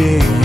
of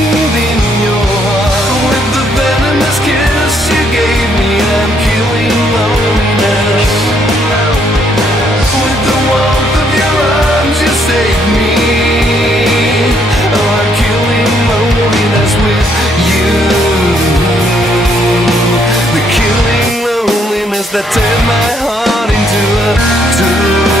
that turned my heart into a tomb.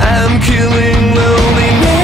I'm killing loneliness.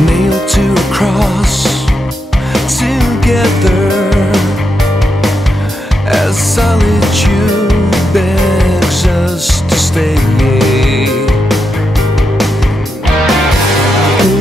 nailed to a cross together solitude begs us to stay.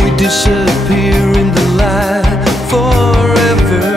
We disappear in the light forever,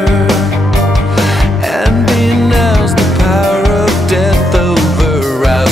and the power of death over our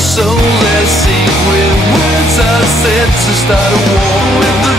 words said to start a war with the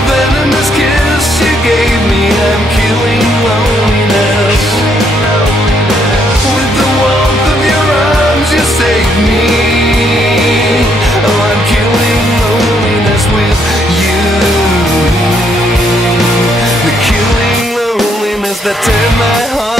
my heart.